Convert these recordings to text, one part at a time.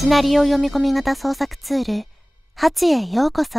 シナリオ読み込み型創作ツール、ハチへようこそ。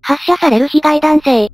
発射される被害男性。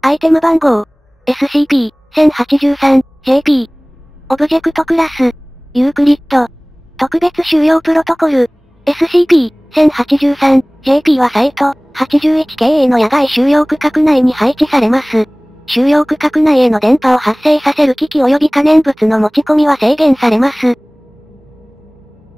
アイテム番号、SCP-1083-JP。オブジェクトクラス、ユークリッド。特別収容プロトコル、SCP-1083-JP はサイト、81KA の野外収容区画内に配置されます。収容区画内への電波を発生させる機器及び可燃物の持ち込みは制限されます。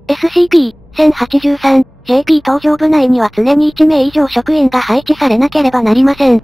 SCP-1083-JP 搭乗部内には常に1名以上職員が配置されなければなりません。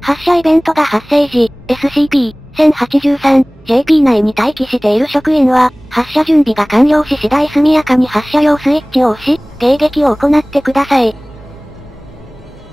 発射イベントが発生時、SCP-1083-JP 内に待機している職員は、発射準備が完了し次第速やかに発射用スイッチを押し、迎撃を行ってください。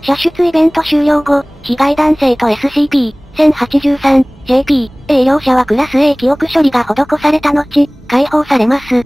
射出イベント終了後、被害男性と SCP-1083-JP、A 両者はクラス A 記憶処理が施された後、解放されます。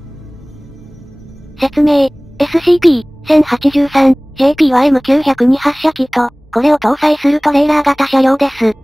説明、SCP-1083-JP は M902 発射機と、これを搭載するトレーラー型車両です。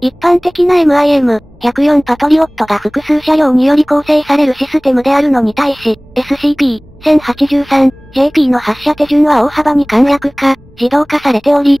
一般的な MIM-104 パトリオットが複数車両により構成されるシステムであるのに対し、SCP 1083、JP の発射手順は大幅に簡略化、自動化されており、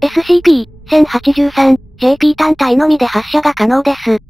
SCP-1083-JP 単体のみで発射が可能です。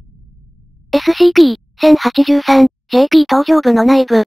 SCP-1083-JP 搭乗部の内部。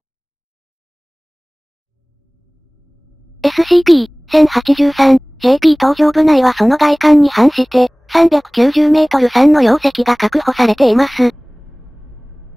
SCP-1083-JP 搭乗部内はその外観に反して、390メートル3の容積が確保されています。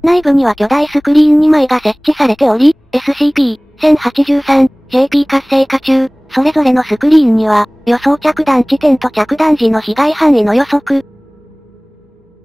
内部には巨大スクリーン2枚が設置されており、SCP-1083-JP 活性化中、それぞれのスクリーンには、予想着弾地点と着弾時の被害範囲の予測。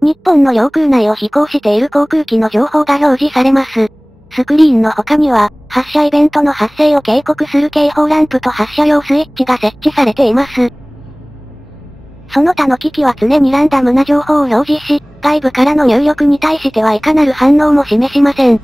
日本の領空内を飛行している航空機の情報が表示されます。スクリーンの他には、発射イベントの発生を警告する警報ランプと発射用スイッチが設置されています。その他の機器は常にランダムな情報を表示し、外部からの入力に対してはいかなる反応も示しません。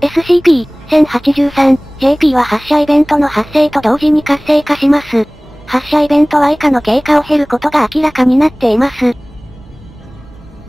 SCP-1083-JP は発射イベントの発生と同時に活性化します。発射イベントは以下の経過を経ることが明らかになっています。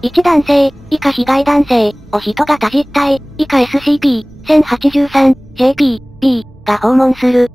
1男性、以下被害男性、お人が多実体、以下 SCP-1083、JP、B、が訪問する。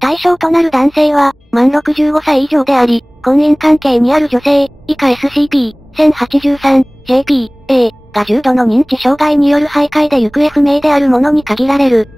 対象となる男性は、満65歳以上であり、婚姻関係にある女性、以下 SCP 1083、JP、A、が重度の認知障害による徘徊で行方不明であるものに限られる。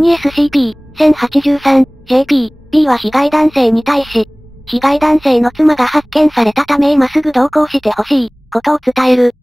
2SCP-1083、JP、B は被害男性に対し、被害男性の妻が発見されたため今すぐ同行してほしい、ことを伝える。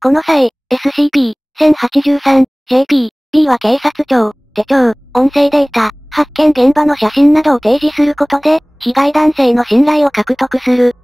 この際、SCP-1083、JP、B は警察庁、手帳、音声データ、発見現場の写真などを提示することで、被害男性の信頼を獲得する。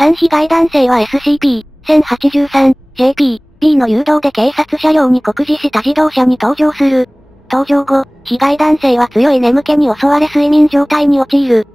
3被害男性は SCP-1083、JP、B の誘導で警察車両に告示した自動車に搭乗する。登場後、被害男性は強い眠気に襲われ睡眠状態に陥る。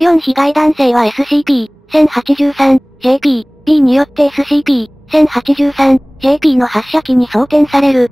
4被害男性は SCP-1083、JP、B によって SCP-1083、JP の発射機に装填される。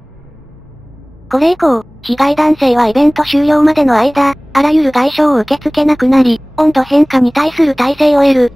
これ以降、被害男性はイベント終了までの間、あらゆる外傷を受け付けなくなり、温度変化に対する耐性を得る。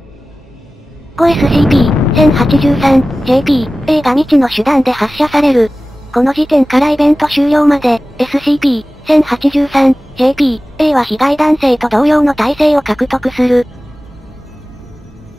5SCP-1083、JP、A が未知の手段で発射される。この時点からイベント終了まで、SCP-1083、JP、A は被害男性と同様の体制を獲得する。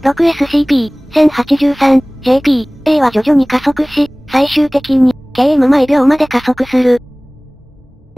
6SCP-1083、JP、A は徐々に加速し、最終的に、KM 毎秒まで加速する。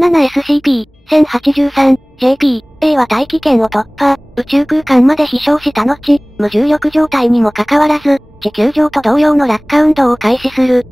7SCP-1083、JP、A は大気圏を突破、宇宙空間まで飛翔した後、無重力状態にもかかわらず、地球上と同様の落下運動を開始する。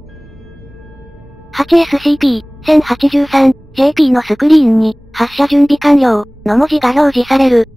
8SCP-1083、JP のスクリーンに、発射準備完了、の文字が表示される。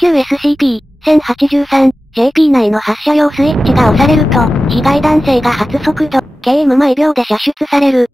9SCP-1083、JP 内の発射用スイッチが押されると、被害男性が初速度、KM 毎秒で射出される。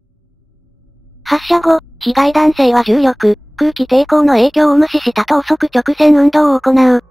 発射後、被害男性は重力、空気抵抗の影響を無視した等速直線運動を行う。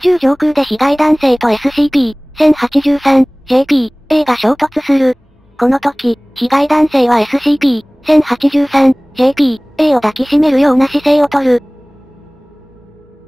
10上空で被害男性と SCP-1083、JP、A が衝突する。この時、被害男性は SCP-1083、JP、A を抱きしめるような姿勢をとる。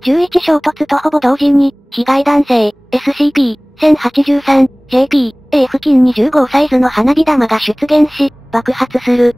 11衝突とほぼ同時に、被害男性、SCP-1083、JP、A 付近に15サイズの花火玉が出現し、爆発する。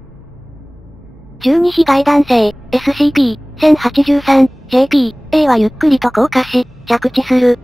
12被害男性、SCP-1083、JP、A はゆっくりと降下し、着地する。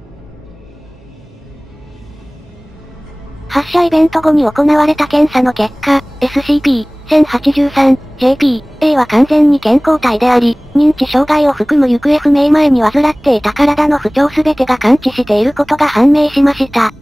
発射イベント後に行われた検査の結果、SCP-1083、JP、A は完全に健康体であり、認知障害を含む行方不明前に患っていた体の不調すべてが完治していることが判明しました。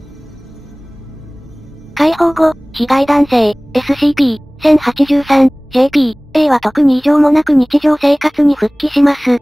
解放後、被害男性、SCP-1083、JP、A は特に異常もなく日常生活に復帰します。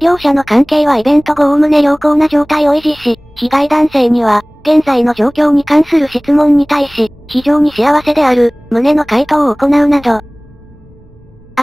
両者の関係はイベント後おおむね良好な状態を維持し、被害男性には、現在の状況に関する質問に対し、非常に幸せである、旨の回答を行うなど、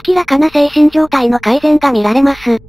明らかな精神状態の改善が見られます。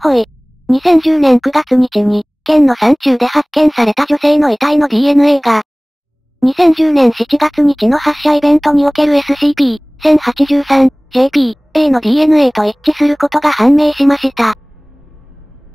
ほい。2010年9月日に、県の山中で発見された女性の遺体の DNA が、2010年7月日の発射イベントにおける SCP-1083、JP、A の DNA と一致することが判明しました。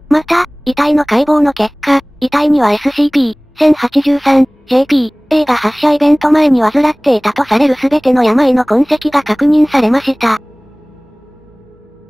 また、遺体の解剖の結果、遺体には SCP-1083、JP、A が発射イベント前に患っていたとされる全ての病の痕跡が確認されました。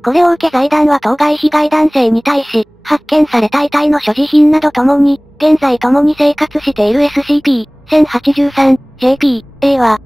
これを受け財団は当該被害男性に対し、発見された遺体の所持品などともに、現在ともに生活している SCP-1083-JP-A は、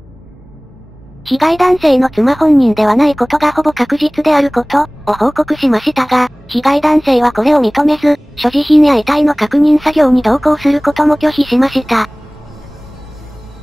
被害男性の妻本人ではないことがほぼ確実であること、を報告しましたが、被害男性はこれを認めず、所持品や遺体の確認作業に同行することも拒否しました。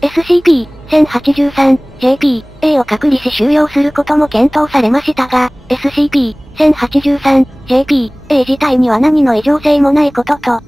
SCP 1083JPA を隔離し収容することも検討されましたが、SCP-1083JPA 自体には何の異常性もないことと、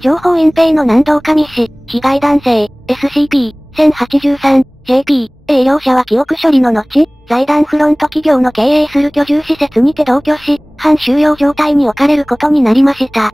情報隠蔽の難度を加味し、被害男性、SCP-1083JPA 両者は記憶処理の後、財団フロント企業の経営する居住施設にて同居し、半収容状態に置かれることになりました。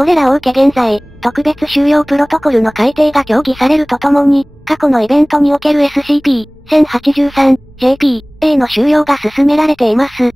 これらを受け現在、特別収容プロトコルの改定が協議されるとともに、過去のイベントにおける SCP-1083、JP、A の収容が進められています。